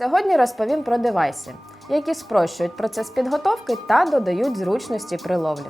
Сьогодні розповім про девайси, які спрощують процес підготовки та додають зручності при ловлі.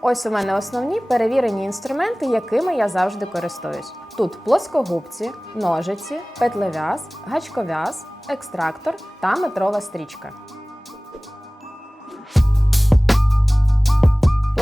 Ось у мене основні перевірені інструменти, якими я завжди користуюсь. Тут плоскогубці, ножиці, петлев'яз, гачков'яз, екстрактор та метрова стрічка.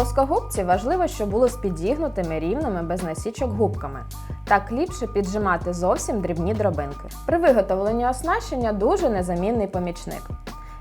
Плоскогубці важливо, щоб були з підігнутими рівними без насічок губками. Так ліпше піджимати зовсім дрібні дробинки. При виготовленні оснащення дуже незамінний помічник.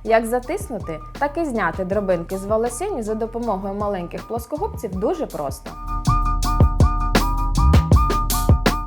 Як затиснути, так і зняти дробинки з волосінь за допомогою маленьких плоскогубців дуже просто.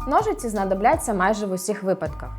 Ножиці знадобляться майже в усіх випадках.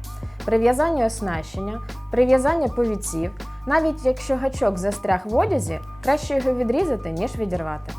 При в'язанні оснащення, при в'язанні повідців, навіть якщо гачок застряг в одязі, краще його відрізати, ніж відірвати.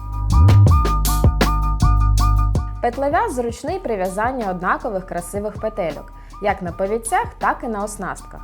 Петлев'яз зручний при в'язанні однакових красивих петельок, як на повідцях, так і на оснастках.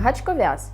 Гачков'яз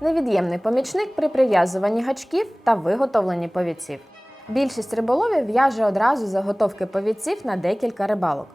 невід'ємний помічник при прив'язуванні гачків та виготовленні повідців. Більшість риболовів в'яже одразу заготовки повідців на декілька рибалок,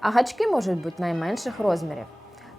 а гачки можуть бути найменших розмірів.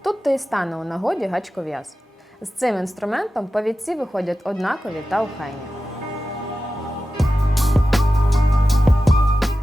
Тут то і стане у нагоді гачков'яз. З цим інструментом повідці виходять однакові та охайні.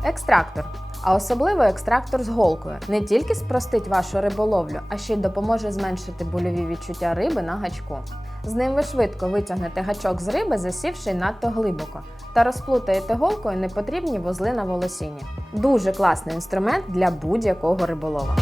Екстрактор. А особливо екстрактор з голкою не тільки спростить вашу риболовлю, а ще й допоможе зменшити больові відчуття риби на гачку. З ним ви швидко витягнете гачок з риби, засівши надто глибоко, та розплутаєте голкою непотрібні вузли на волосінні. Дуже класний інструмент для будь-якого риболова.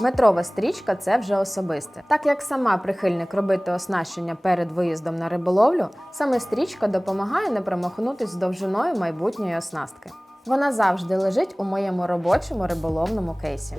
Метрова стрічка це вже особисте. Так як сама прихильник робити оснащення перед виїздом на риболовлю, саме стрічка допомагає не промахнутись з довжиною майбутньої оснастки. Вона завжди лежить у моєму робочому риболовному кейсі.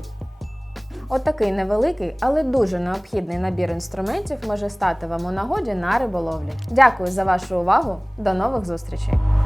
Отакий невеликий, але дуже необхідний набір інструментів може стати вам у нагоді на риболовлі. Дякую за вашу увагу! До нових зустрічей!